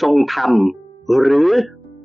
ทรงธรรม หรือ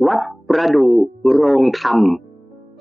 วัดประดูโรงธรรม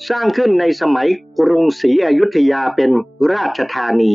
สร้างขึ้นในสมัยกรุงศรีอยุธยาเป็นราชธานี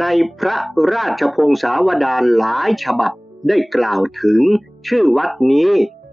ในพระราชพงศาวดารหลายฉบับได้กล่าวถึงชื่อวัดนี้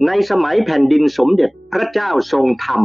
ในสมัยแผ่นดินสมเด็จพระเจ้าทรงธรรม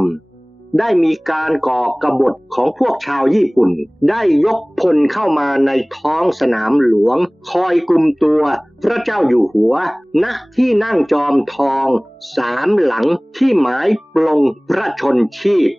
ได้มีการก่อกบฏของพวกชาวญี่ปุ่น ได้ยกพลเข้ามาในท้องสนามหลวง คอยกลุ่มตัวพระเจ้าอยู่หัว ณที่นั่งจอมทอง สามหลังที่หมายปลงพระชนชีพ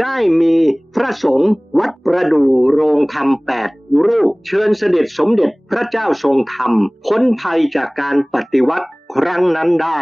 ได้มีพระสงฆ์วัดประดูโรงธรรมแปดรูป เชิญเสด็จสมเด็จพระเจ้าทรงธรรมพ้นภัยจากการปฏิวัติครั้งนั้นได้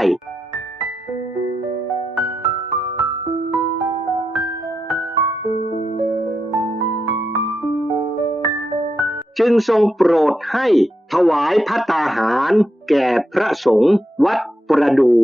จึงทรงโปรดให้ถวายพระตาหารแก่พระสงฆ์วัดประดู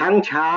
ทั้งเช้า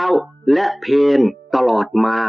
และเพนตลอดมา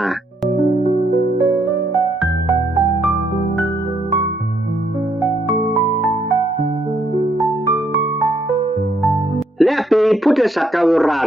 พุทธศักราช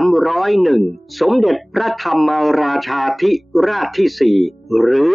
2301 สมเด็จพระธรรมราชาธิราชที่สี่หรือ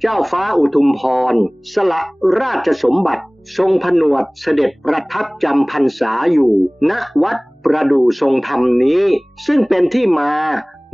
เจ้าฟ้าอุทุมพร สละราชสมบัติ ทรงผนวดเสด็จประทับจำพรรษาอยู่ ณวัดประดูทรงธรรมนี้ ซึ่งเป็นที่มา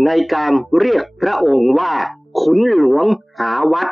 ในการเรียกพระองค์ว่าขุนหลวงหาวัด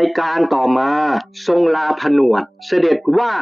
ในการต่อมาทรงลาผนวด เสด็จว่า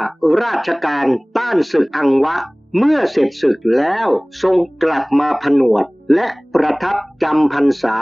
ราชการต้านศึกอังวะ เมื่อเสร็จศึกแล้วทรงกลับมาผนวด และประทับจำพรรษา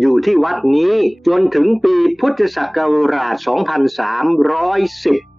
อยู่ที่วัดนี้จนถึงปีพุทธศักราช 2310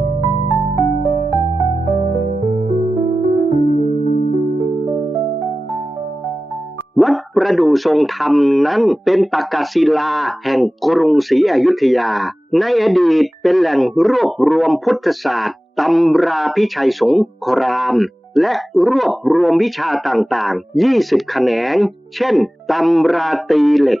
ประดูทรงธรรมนั้นเป็นตากศิลาแห่งกรุงศรีอยุธยา ในอดีตเป็นแหล่งรวบรวมพุทธศาสตร์ตำราพิชัยสงคราม และรวบรวมวิชาต่างๆ 20 แขนง เช่นตำราตีเหล็ก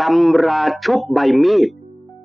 ตำราชุบใบมีด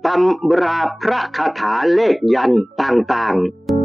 ตำราพระคาถาเลขยันต์ต่างๆ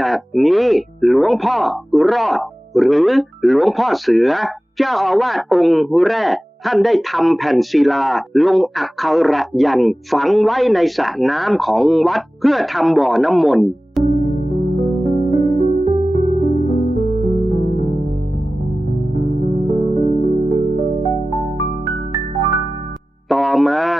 จากนี้หลวงพ่อรอด หรือหลวงพ่อเสือ เจ้าอาวาสองค์แรกท่านได้ทำแผ่นศิลาลงอักขระยัน ฝังไว้ในสระน้ำของวัดเพื่อทำบ่อน้ำมนต์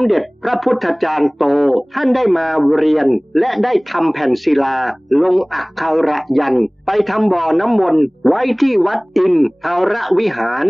มเด็จพระพุทธจารย์โต ท่านได้มาเรียนและได้ทำแผ่นศิลา ลงอักขระยัน ไปทำบ่อน้ำมนต์ไว้ที่วัดอินทารวิหาร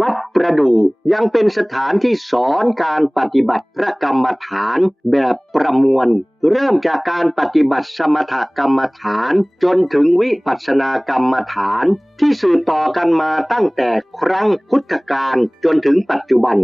วัดประดูยังเป็นสถานที่สอนการปฏิบัติพระกรรมฐานแบบประมวล เริ่มจากการปฏิบัติสมถกรรมฐาน จนถึงวิปัสสนากรรมฐาน ที่สืบต่อกันมาตั้งแต่ครั้งพุทธกาลจนถึงปัจจุบัน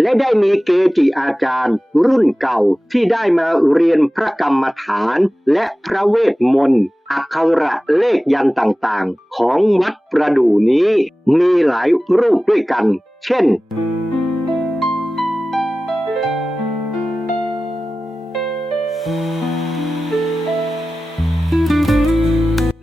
และได้มีเกจิอาจารย์ รุ่นเก่าที่ได้มาเรียนพระกรรมฐาน และพระเวทมนต์อักขระเลขยันต์ต่างๆ ของวัดประดูนี้มีหลายรูปด้วยกัน เช่น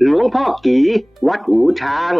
หลวงพ่อกีวัดหูช้าง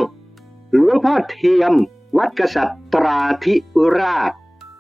หลวงพ่อเทียม วัดกษัตราธิราช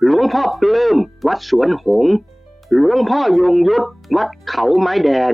หลวงพ่อปลื้มวัดสวนหง หลวงพ่อยงยุทธวัดเขาไม้แดง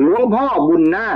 หลวงพ่อบุญนา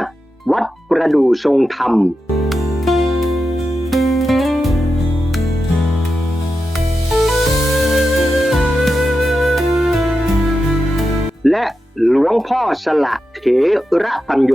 วัดประดูทรงธรรม และหลวงพ่อสละเถระปัญโย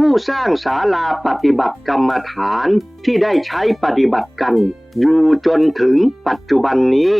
ผู้สร้างศาลาปฏิบัติกรรมฐานที่ได้ใช้ปฏิบัติกัน อยู่จนถึงปัจจุบันนี้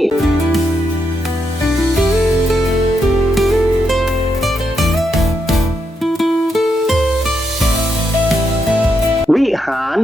วิหาร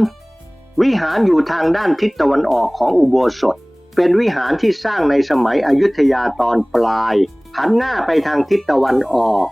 วิหารอยู่ทางด้านทิศตะวันออกของอุโบสถ เป็นวิหารที่สร้างในสมัยอยุธยาตอนปลาย หันหน้าไปทางทิศตะวันออก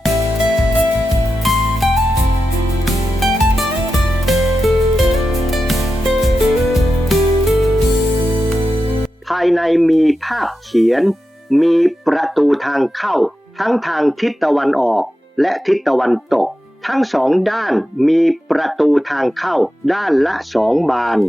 ายในมีภาพเขียน มีประตูทางเข้า ทั้งทางทิศตะวันออกและทิศตะวันตก ทั้งสองด้านมีประตูทางเข้าด้านละสองบาน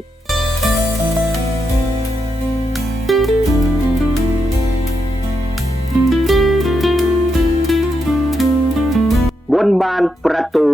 บานประตู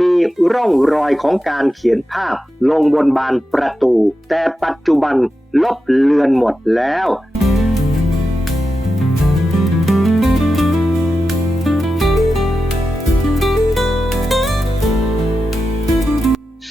มีร่องรอยของการเขียนภาพ ลงบนบานประตู แต่ปัจจุบันลบเลือนหมดแล้ว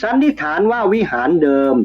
สันนิษฐานว่าวิหารเดิม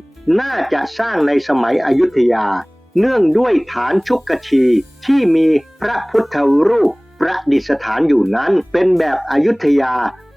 น่าจะสร้างในสมัยอยุธยา เนื่องด้วยฐานชุกชีที่มีพระพุทธรูป ประดิษฐานอยู่นั้น เป็นแบบอยุธยา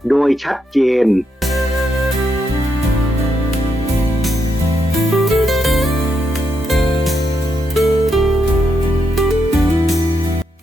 โดยชัดเจน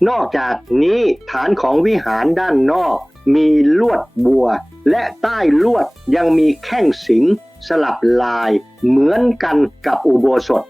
นอกจากนี้ฐานของวิหารด้านนอก มีลวดบัว และใต้ลวดยังมีแข้งสิงสลับลาย เหมือนกันกับอุโบสถ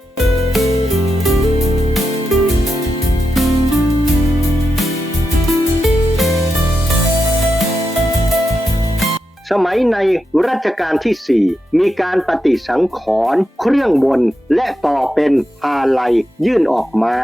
สมัยในรัชกาลที่ 4 มีการปฏิสังขรณ์เครื่องบนและต่อเป็นอาลัยยื่นออกมา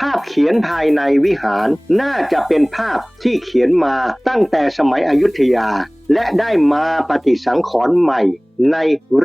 ภาพเขียนภายในวิหารน่าจะเป็นภาพที่เขียนมาตั้งแต่สมัยอยุธยา และได้มาปฏิสังขรณ์ใหม่ ใน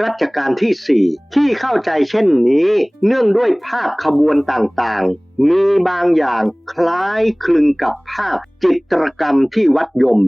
รัชกาลที่ 4 ที่เข้าใจเช่นนี้ เนื่องด้วยภาพขบวนต่างๆ มีบางอย่างคล้ายคลึงกับภาพจิตรกรรมที่วัดยม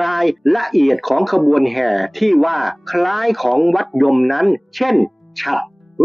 รายละเอียดของขบวนแห่ที่ว่าคล้ายของวัดยมนั้น เช่น ฉัด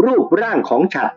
รูปร่างของฉัด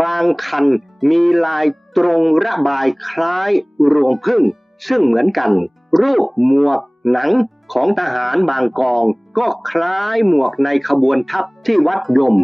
บางคันมีลายตรงระบายคล้ายรวงพึ่ง ซึ่งเหมือนกัน รูปหมวกหนังของทหารบางกอง ก็คล้ายหมวกในขบวนทัพที่วัดยม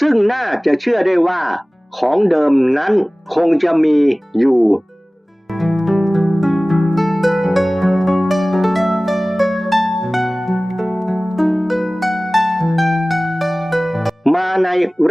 ซึ่งน่าจะเชื่อได้ว่า ของเดิมนั้นคงจะมีอยู่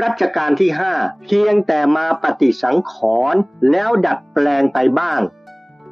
รัชกาลที่ 5 เพียงแต่มาปฏิสังขรณ์แล้วดัดแปลงไปบ้าง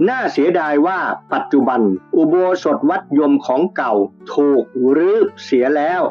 น่าเสียดายว่าปัจจุบัน อุโบสถวัดยมของเก่าถูกรื้อเสียแล้ว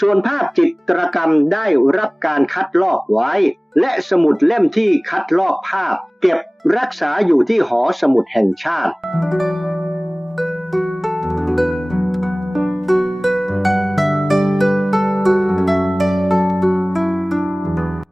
ส่วนภาพจิตรกรรมได้รับการคัดลอกไว้ และสมุดเล่มที่คัดลอกภาพ เก็บรักษาอยู่ที่หอสมุดแห่งชาติ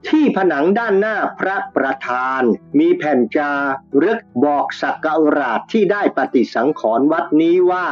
ที่ผนังด้านหน้าพระประธาน มีแผ่นจารึกบอกสักการะที่ได้ปฏิสังขรณ์วัดนี้ว่า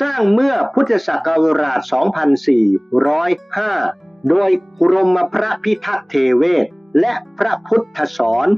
สร้างเมื่อพุทธศักราช 2405 โดยกรมพระพิทักษ์เทเวศ และพระพุทธสอน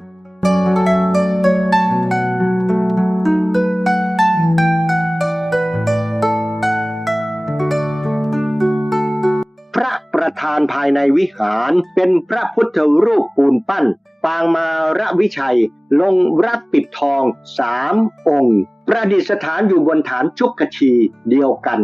านภายในวิหาร เป็นพระพุทธรูปปูนปั้น ปางมาระวิชัย ลงรักปิดทองสามองค์ ประดิษฐานอยู่บนฐานชุกชีเดียวกัน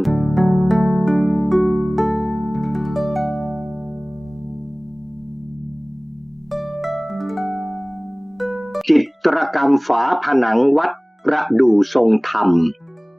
จิตรกรรมฝาผนังวัดประดูทรงธรรม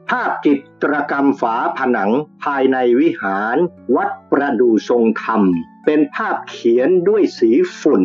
ภาพจิตรกรรมฝาผนังภายในวิหาร วัดประดูทรงธรรม เป็นภาพเขียนด้วยสีฝุ่น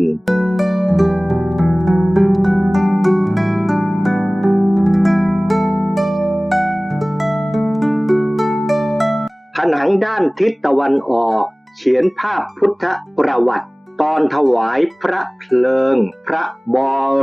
ผนังด้านทิศตะวันออก เขียนภาพพุทธประวัติ ตอนถวายพระเพลิง พระบ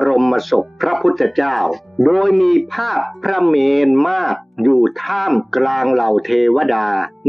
รมศพพระพุทธเจ้า โดยมีภาพพระเมนมากอยู่ท่ามกลางเหล่าเทวดา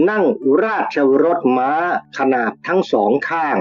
นั่งราชรถม้าขนาบทั้งสองข้าง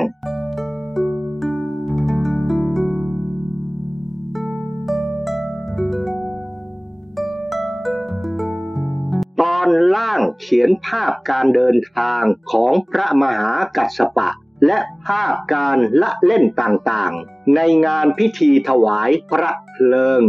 ตอนล่างเขียนภาพการเดินทางของพระมหากัสสปะ และภาพการละเล่นต่างๆ ในงานพิธีถวายพระเพลิง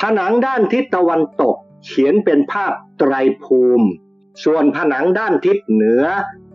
ผนังด้านทิศตะวันตกเขียนเป็นภาพไตรภูมิ ส่วนผนังด้านทิศเหนือ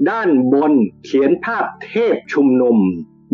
ด้านบนเขียนภาพเทพชุมนุม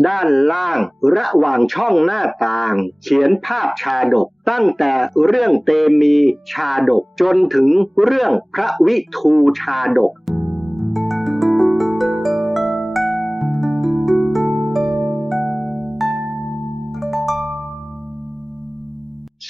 ด้านล่าง ระหว่างช่องหน้าต่าง เขียนภาพชาดก ตั้งแต่เรื่องเตมีชาดกจนถึงเรื่องพระวิทูชาดก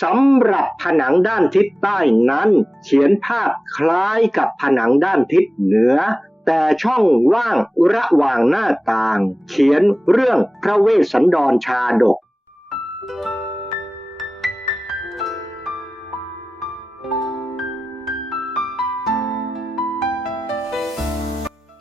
สำหรับผนังด้านทิศใต้นั้น เขียนภาพคล้ายกับผนังด้านทิศเหนือ แต่ช่องว่างระหว่างหน้าต่าง เขียนเรื่องพระเวสสันดรชาดก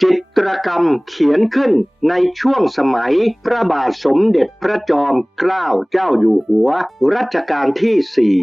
จิตรกรรมเขียนขึ้นในช่วงสมัยพระบาทสมเด็จพระจอมเกล้าเจ้าอยู่หัวรัชกาลที่สี่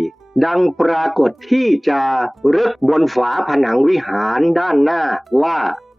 ดังปรากฏที่จะรึกบนฝาผนังวิหารด้านหน้าว่า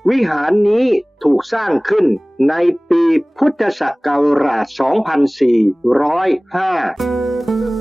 วิหารนี้ถูกสร้างขึ้นในปีพุทธศักราช 2405